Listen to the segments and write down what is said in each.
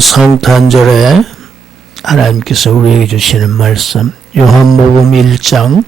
성탄절에 하나님께서 우리에게 주시는 말씀 요한복음 1장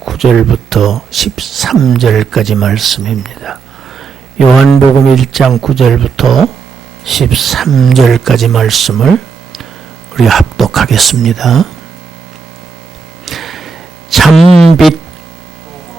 9절부터 13절까지 말씀입니다. 요한복음 1장 9절부터 13절까지 말씀을 우리 합독하겠습니다. 참빛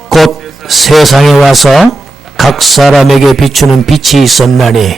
곧 세상에 와서 각 사람에게 비추는 빛이 있었나니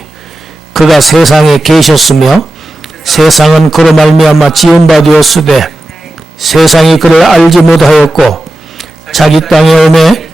그가 세상에 계셨으며 세상은 그로 말미암아 지은 바 되었으되 세상이 그를 알지 못하였고 자기 땅에 오매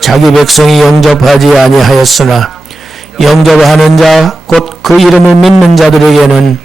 자기 백성이 영접하지 아니하였으나 영접하는 자 곧 그 이름을 믿는 자들에게는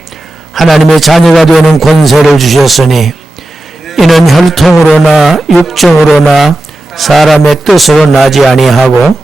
하나님의 자녀가 되는 권세를 주셨으니 이는 혈통으로나 육정으로나 사람의 뜻으로 나지 아니하고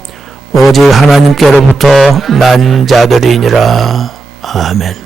오직 하나님께로부터 난 자들이니라. 아멘.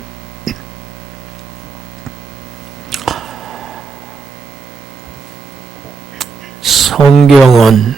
성경은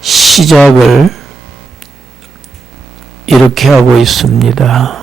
시작을 이렇게 하고 있습니다.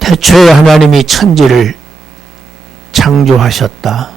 태초에 하나님이 천지를 창조하셨다.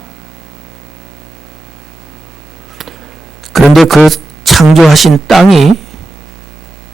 그런데 그 창조하신 땅이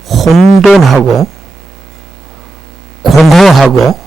혼돈하고 공허하고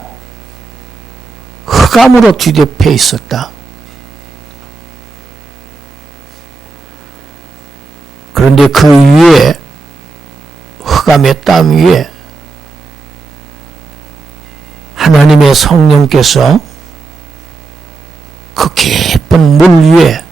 흑암으로 뒤덮여 있었다. 그런데 그 위에 흑암의 땅 위에 하나님의 성령께서 그 깊은 물 위에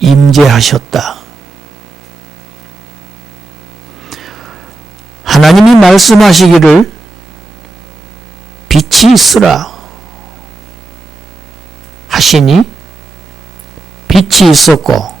임재하셨다. 하나님이 말씀하시기를 빛이 있으라 하시니 빛이 있었고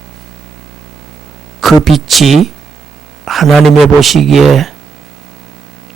그 빛이 하나님의 보시기에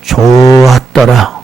좋았더라.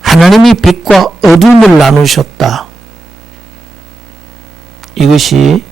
하나님이 빛과 어둠을 나누셨다. 이것이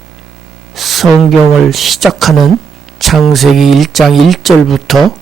성경을 시작하는 창세기 1장 1절부터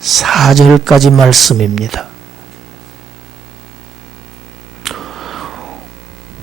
4절까지 말씀입니다.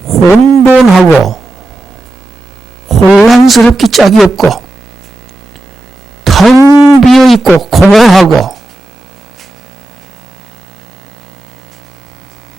혼돈하고 혼란스럽기 짝이 없고 텅 비어 있고 공허하고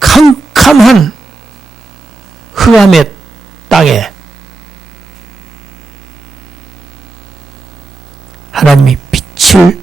캄캄한 흑암의 땅에 하나님이 빛을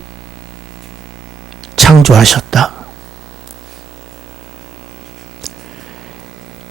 창조하셨다.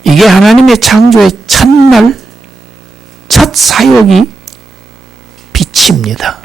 이게 하나님의 창조의 첫날 첫 사역이 빛입니다.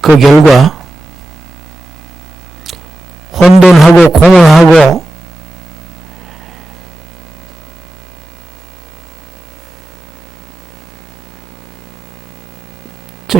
그 결과 혼돈하고 공허하고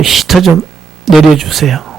저 히터 좀 내려주세요.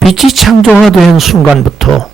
빛이 창조가 된 순간부터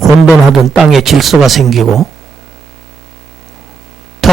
혼돈하던 땅에 질서가 생기고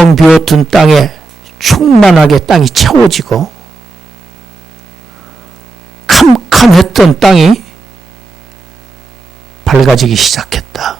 텅 비었던 땅에 충만하게 땅이 채워지고 캄캄했던 땅이 밝아지기 시작했다.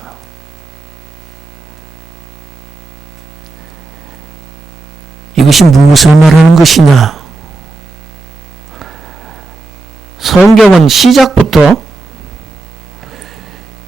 이것이 무엇을 말하는 것이냐? 성경은 시작부터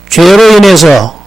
죄로 인해서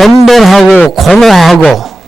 혼돈하고 공허하고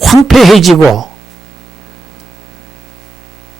황폐해지고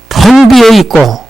텅 비어 있고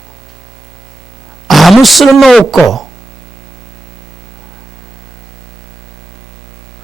아무 쓸모 없고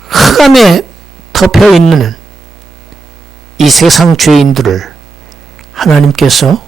흑암에 덮여 있는 이 세상 죄인들을 하나님께서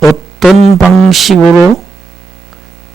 어떤 방식으로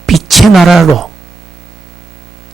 빛의 나라로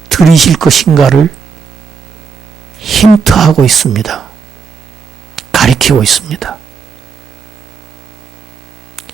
들이실 것인가를 힌트하고 있습니다. 가리키고 있습니다.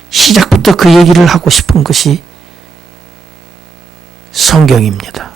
시작부터 그 얘기를 하고 싶은 것이 성경입니다.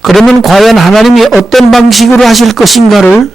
그러면 과연 하나님이 어떤 방식으로 하실 것인가를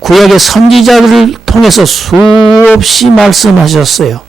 구약의 선지자들을 통해서 수없이 말씀하셨어요.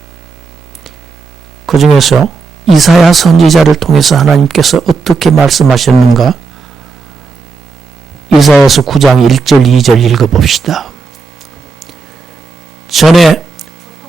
그 중에서 이사야 선지자를 통해서 하나님께서 어떻게 말씀하셨는가? 이사야서 9장 1절 2절 읽어봅시다. 전에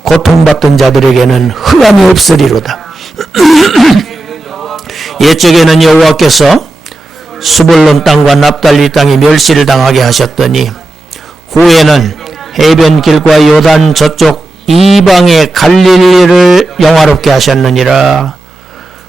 고통받던 자들에게는 흑암이 없으리로다. 옛적에는 여호와께서 수볼론 땅과 납달리 땅이 멸시를 당하게 하셨더니 후에는 해변 길과 요단 저쪽 이방의 갈릴리를 영화롭게 하셨느니라.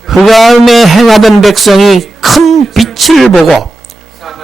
흑암에 행하던 백성이 큰 빛을 보고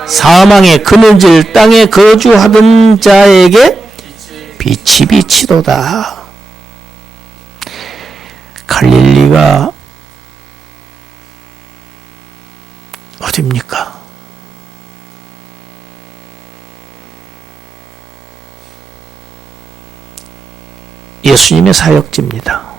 사망의 그늘질 땅에 거주하던 자에게 빛이 비치도다. 갈릴리가 어딥니까? 예수님의 사역지입니다.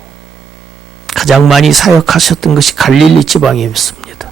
가장 많이 사역하셨던 것이 갈릴리 지방이었습니다.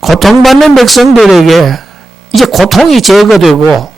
고통받는 백성들에게 이제 고통이 제거되고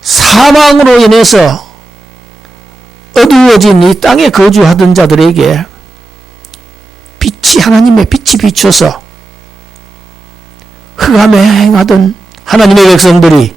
사망으로 인해서 어두워진 이 땅에 거주하던 자들에게 빛이 하나님의 빛이 비춰서 흑암에 행하던 하나님의 백성들이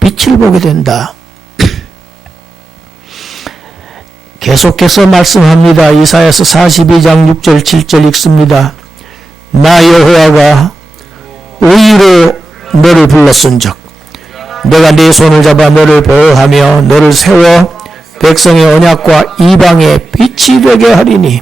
빛을 보게 된다. 계속해서 말씀합니다. 이사야서 42장 6절 7절 읽습니다. 나 여호와가 의로 너를 불렀은즉 내가 네 손을 잡아 너를 보호하며 너를 세워 백성의 언약과 이방의 빛이 되게 하리니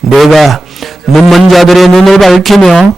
내가 눈먼 자들의 눈을 밝히며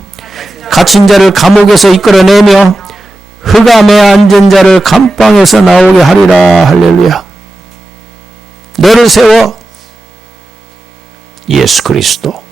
갇힌 자를 감옥에서 이끌어내며 흑암에 앉은 자를 감방에서 나오게 하리라. 할렐루야. 너를 세워 예수 그리스도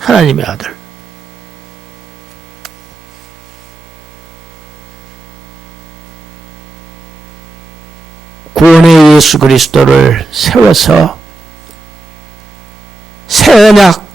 하나님의 아들. 구원의 예수 그리스도를 세워서 새 언약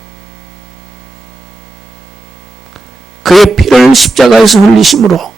그의 피를 십자가에서 흘리심으로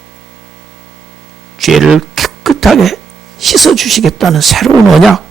죄를 깨끗하게 씻어 주시겠다는 새로운 언약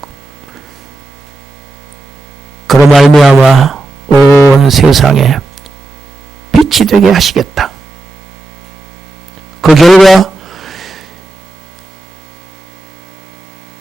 그로 말미암아 온 세상에 빛이 되게 하시겠다. 그 결과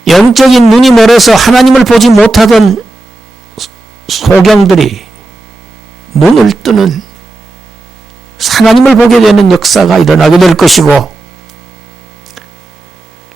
영적인 눈이 멀어서 하나님을 보지 못하던 소경들이 눈을 뜨는 하나님을 보게 되는 역사가 일어나게 될 것이고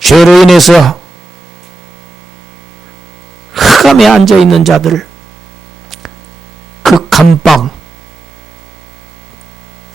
죄로 인해서 흑암에 앉아 있는 자들 그 감방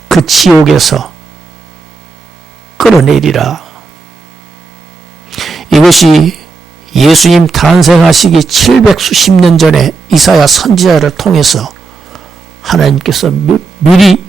그 지옥에서 끌어내리라. 이것이 예수님 탄생하시기 700 수십 년 전에 이사야 선지자를 통해서 하나님께서 미- 미리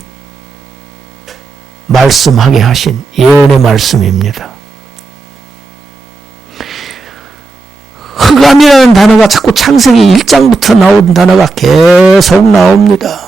말씀하게 하신 예언의 말씀입니다. 흑암이라는 단어가 자꾸 창세기 1장부터 나온 단어가 계속 나옵니다.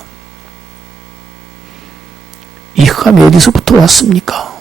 이 흑암이 어디서부터 왔습니까?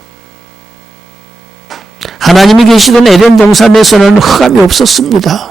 하나님이 계시던 에덴 동산에서는 흑암이 없었습니다.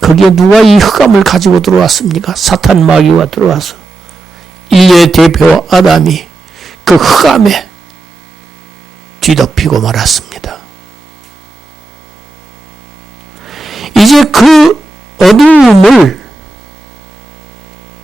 거기에 누가 이 흑암을 가지고 들어왔습니까? 사탄 마귀가 들어와서 인류의 대표 아담이 그 흑암에 뒤덮이고 말았습니다. 이제 그 어두움을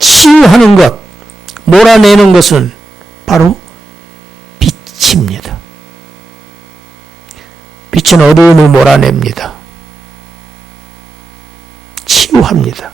치유하는 것, 몰아내는 것은 바로 빛입니다. 빛은 어두움을 몰아냅니다. 치유합니다.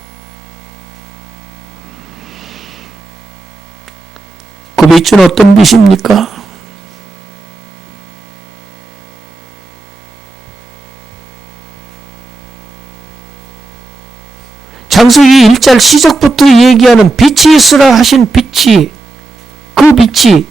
그 빛은 어떤 빛입니까? 장세기 1절 시작부터 얘기하는 빛이 있으라 하신 빛이 그 빛이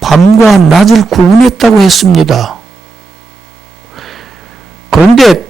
밤과 낮을 구분했다고 했습니다. 그런데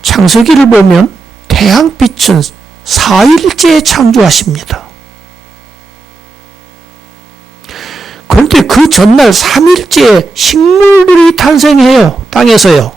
창세기를 보면 태양빛은 4일째에 창조하십니다. 그 전날 3일째에 식물들이 탄생해요. 땅에서요.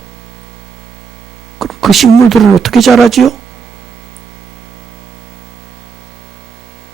그럼 그 식물들은 어떻게 자라지요?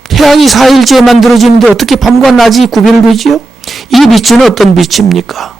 태양이 4일째에 만들어지는데 어떻게 밤과 낮이 구별되지요? 이 빛은 어떤 빛입니까?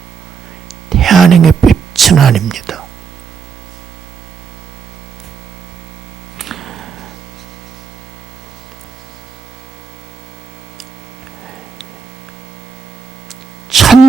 태양의 빛은 아닙니다.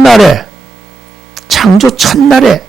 첫날에 창조 첫날에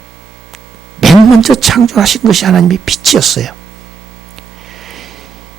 맨 먼저 창조하신 것이 하나님의 빛이었어요.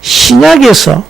신약에서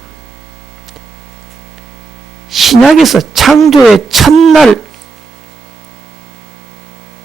신약에서 창조의 첫날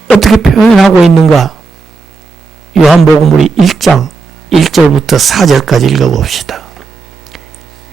어떻게 표현하고 있는가? 요한복음으로 1장 1절부터 4절까지 읽어봅시다.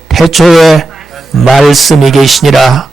태초에 말씀이 계시니라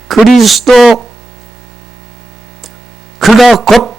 그리스도 그가 곧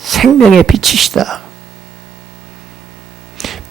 생명의 빛이시다.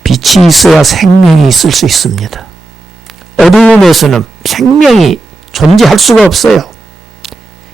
빛이 있어야 생명이 있을 수 있습니다. 어두움에서는 생명이 존재할 수가 없어요.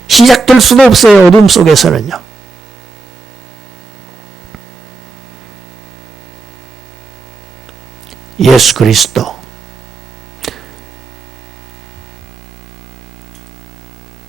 시작될 수도 없어요. 어둠 속에서는요. 예수 그리스도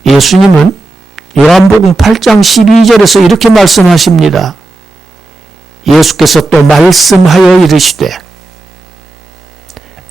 예수님은 요한복음 8장 12절에서 이렇게 말씀하십니다. 예수께서 또 말씀하여 이르시되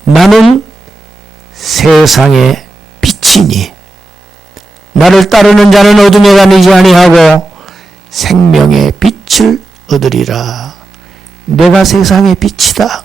나는 세상의 빛이니 나를 따르는 자는 어둠에 다니지 아니하고 생명의 빛을 얻으리라. 내가 세상의 빛이다.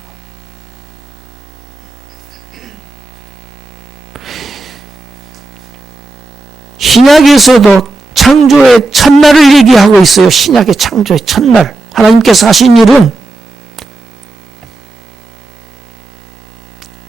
신약에서도 창조의 첫날을 얘기하고 있어요. 신약의 창조의 첫날. 하나님께서 하신 일은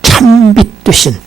참빛 되신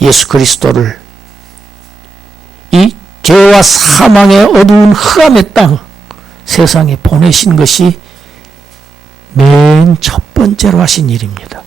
예수 그리스도를 이 죄와 사망의 어두운 흑암의 땅 세상에 보내신 것이 맨 첫 번째로 하신 일입니다.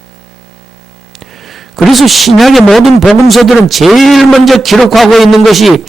그래서 신약의 모든 복음서들은 제일 먼저 기록하고 있는 것이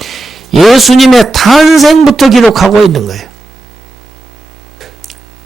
예수님의 탄생부터 기록하고 있는 거예요.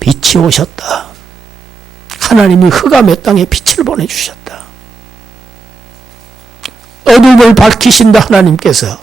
빛이 오셨다. 하나님이 흑암의 땅에 빛을 보내주셨다. 어둠을 밝히신다 하나님께서.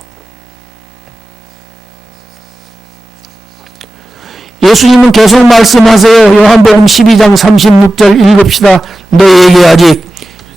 예수님은 계속 말씀하세요. 요한복음 12장 36절 읽읍시다. 너에게 아직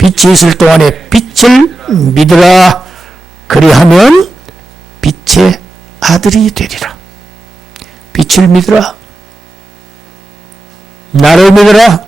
빛이 있을 동안에 빛을 믿으라. 그리하면 빛의 아들이 되리라. 빛을 믿으라. 나를 믿으라.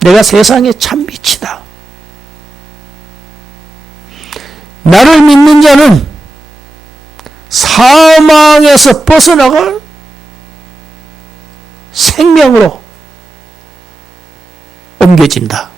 내가 세상의 참 빛이다. 나를 믿는 자는 사망에서 벗어나갈 생명으로 옮겨진다.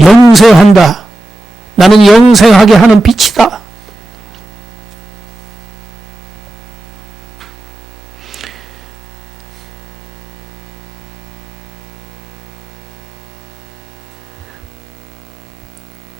영생한다. 나는 영생하게 하는 빛이다.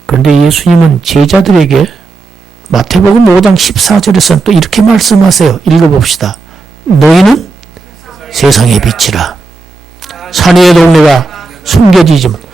그런데 예수님은 제자들에게 마태복음 5장 14절에서는 또 이렇게 말씀하세요. 읽어봅시다. 너희는 세상의 빛이라. 산 위의 동네가 숨겨지지만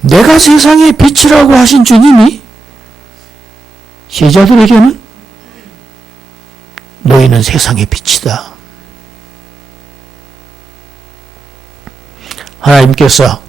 내가 세상의 빛이라고 하신 주님이 제자들에게는 너희는 세상의 빛이다. 하나님께서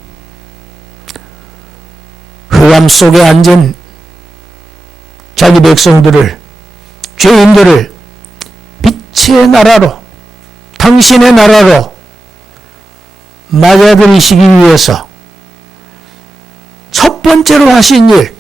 흑암 속에 앉은 자기 백성들을 죄인들을 빛의 나라로 당신의 나라로 맞아들이시기 위해서 첫 번째로 하신 일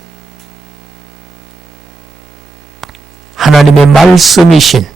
하나님의 말씀이신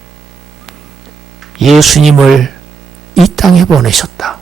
예수님을 이 땅에 보내셨다.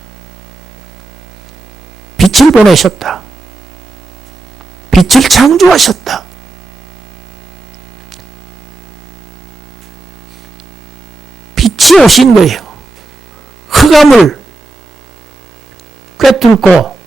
빛을 보내셨다. 빛을 창조하셨다. 빛이 오신 거예요. 흑암을 꿰뚫고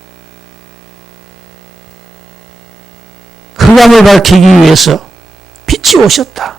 흑암을 밝히기 위해서 빛이 오셨다.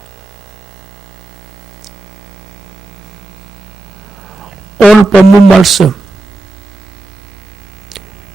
오늘 본문 말씀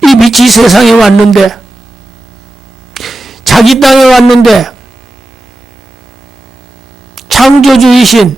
이 빛이 세상에 왔는데 자기 땅에 왔는데 창조주이신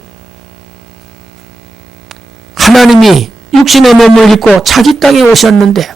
하나님이 육신의 몸을 입고 자기 땅에 오셨는데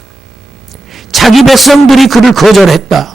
자기 백성들이 그를 거절했다.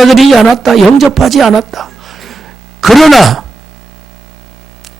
받아들이지 않았다. 영접하지 않았다. 그러나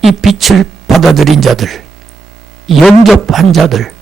이 빛을 받아들인 자들, 영접한 자들,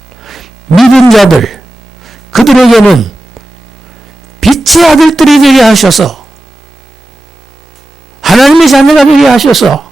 믿은 자들, 그들에게는 빛의 아들들이 되게 하셔서 하나님의 자녀가 되게 하셔서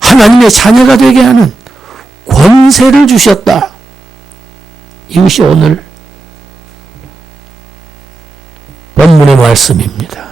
하나님의 자녀가 되게 하는 권세를 주셨다. 이것이 오늘 본문의 말씀입니다.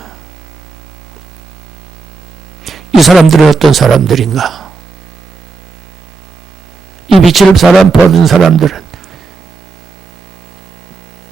이 사람들은 어떤 사람들인가? 이 빛을 사람 보는 사람들은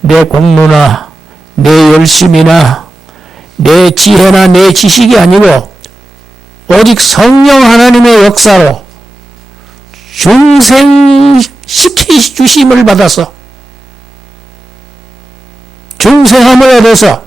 내 공로나 내 열심이나 내 지혜나 내 지식이 아니고 오직 성령 하나님의 역사로 중생 시키 주심을 받아서 중생함을 얻어서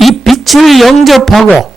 이 빛을 영접하고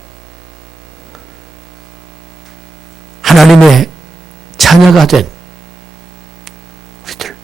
하나님의 자녀가 된 우리들,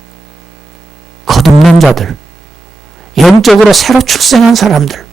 거듭난 자들, 영적으로 새로 출생한 사람들.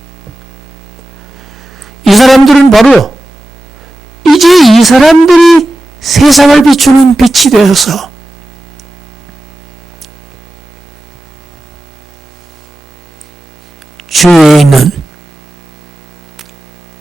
이 사람들은 바로 이제 이 사람들이 세상을 비추는 빛이 되어서 주위에 있는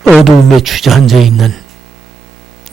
어두움에 주저앉아 있는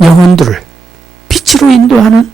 영혼들을 빛으로 인도하는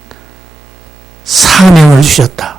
사명을 주셨다.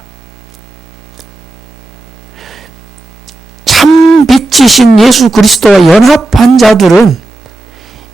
참 빛이신 예수 그리스도와 연합한 자들은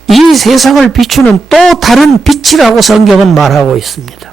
이 세상을 비추는 또 다른 빛이라고 성경은 말하고 있습니다.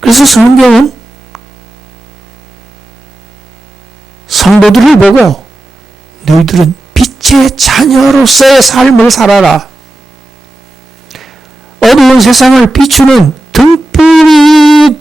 그래서 성경은 성도들을 보고 너희들은 빛의 자녀로서의 삶을 살아라. 어두운 세상을 비추는 등불이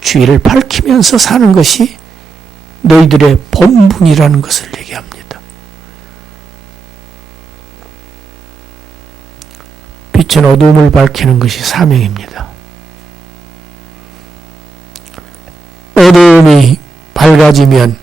주위를 밝히면서 사는 것이 너희들의 본분이라는 것을 얘기합니다. 빛은 어두움을 밝히는 것이 사명입니다. 어두움이 밝아지면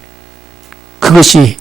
그것이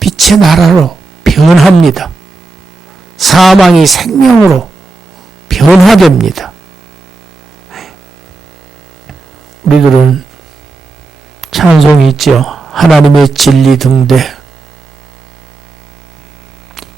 빛의 나라로 변합니다. 사망이 생명으로 변화됩니다. 우리들은 찬송이 있죠. 하나님의 진리 등대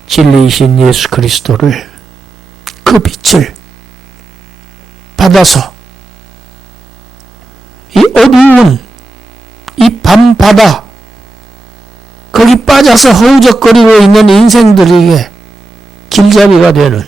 진리이신 예수 그리스도를 그 빛을 받아서 이 어두운 이 밤바다 거기 빠져서 허우적거리고 있는 인생들에게 길잡이가 되는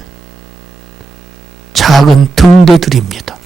작은 등대들입니다.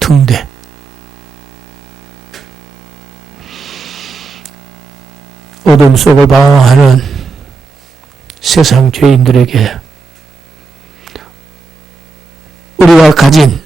등대 어둠 속을 방황하는 세상 죄인들에게 우리가 가진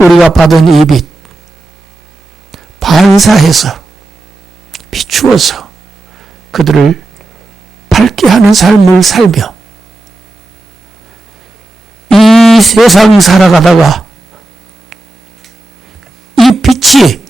우리가 받은 이 빛 반사해서 비추어서 그들을 밝게 하는 삶을 살며 이 세상 살아가다가 이 빛이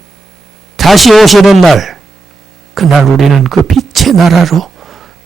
다시 오시는 날 그날 우리는 그 빛의 나라로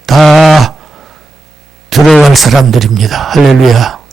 다 들어갈 사람들입니다. 할렐루야.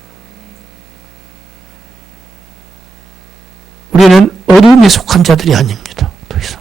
우리는 어둠에 속한 자들이 아닙니다. 더 이상.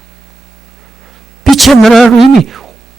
빛의 나라로 이미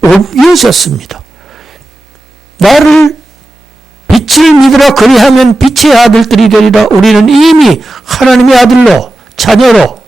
옮겨졌습니다. 나를 빛을 믿으라 그리하면 빛의 아들들이 되리라. 우리는 이미 하나님의 아들로 자녀로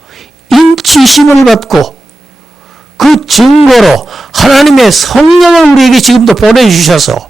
인치심을 받고 그 증거로 하나님의 성령을 우리에게 지금도 보내주셔서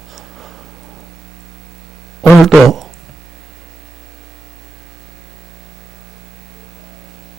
오늘도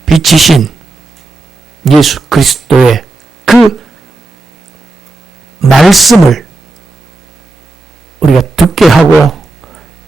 빛이신 예수 그리스도의 그 말씀을 우리가 듣게 하고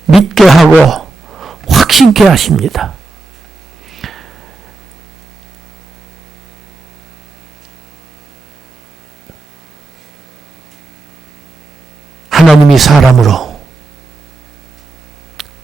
믿게 하고 확신케 하십니다. 하나님이 사람으로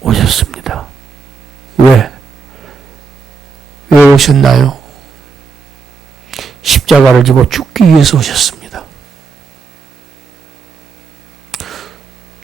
오셨습니다. 왜? 왜 오셨나요? 십자가를 지고 죽기 위해서 오셨습니다.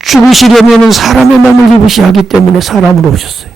죽으시려면 사람의 몸을 입으셔야 하기 때문에 사람으로 오셨어요.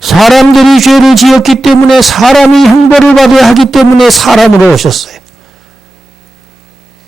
사람들이 죄를 지었기 때문에 사람이 형벌을 받아야 하기 때문에 사람으로 오셨어요.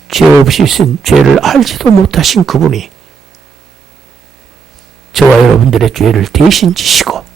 죄 없이 쓴 죄를 알지도 못하신 그분이 저와 여러분들의 죄를 대신 지시고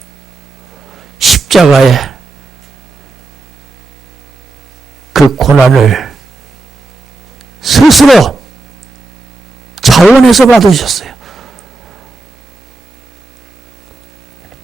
십자가에 그 고난을 스스로 자원해서 받으셨어요.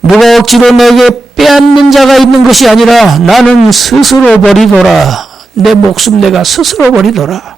누가 억지로 내게 빼앗는 자가 있는 것이 아니라 나는 스스로 버리더라. 내 목숨 내가 스스로 버리더라.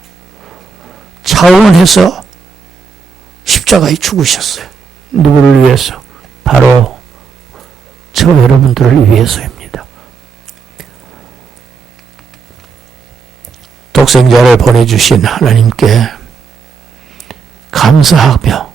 자원해서 십자가에 죽으셨어요. 누구를 위해서? 바로 저 여러분들을 위해서입니다. 독생자를 보내주신 하나님께 감사하며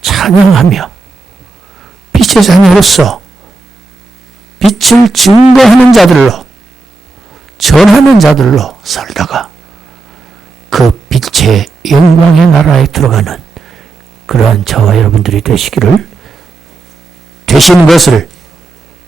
찬양하며 빛의 자녀로서 빛을 증거하는 자들로 전하는 자들로 살다가 그 빛의 영광의 나라에 들어가는 그러한 저와 여러분들이 되시기를 되신 것을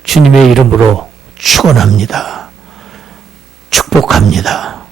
주님의 이름으로 축원합니다. 축복합니다.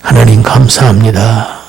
하나님 감사합니다.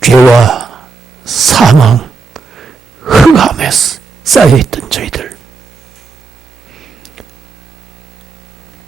죄와 사망, 흑암에 쌓여있던 저희들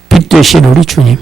빛 되신 우리 주님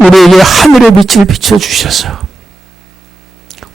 우리에게 하늘의 빛을 비춰주셔서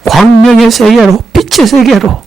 광명의 세계로 빛의 세계로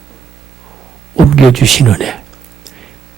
옮겨주신 은혜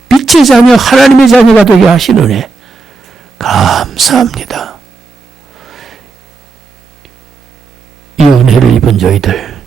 빛의 자녀 하나님의 자녀가 되게 하신 은혜 감사합니다. 이 은혜를 입은 저희들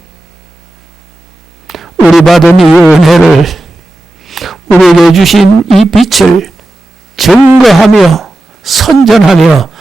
우리 받은 이 은혜를 우리에게 주신 이 빛을 증거하며 선전하며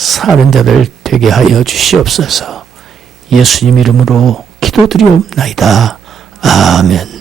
사는 자들 되게 하여 주시옵소서. 예수님 이름으로 기도드리옵나이다. 아멘.